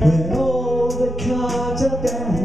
When all the cards are down.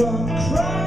come cry.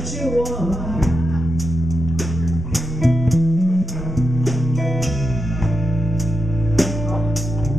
what you want.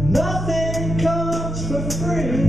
Nothing comes for free.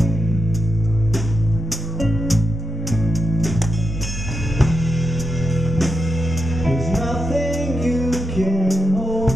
There's nothing you can hold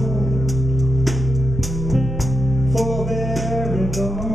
for very long.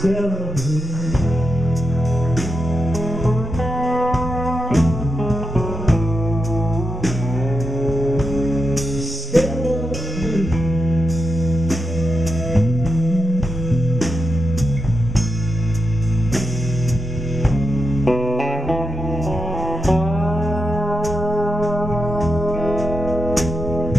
celebrate.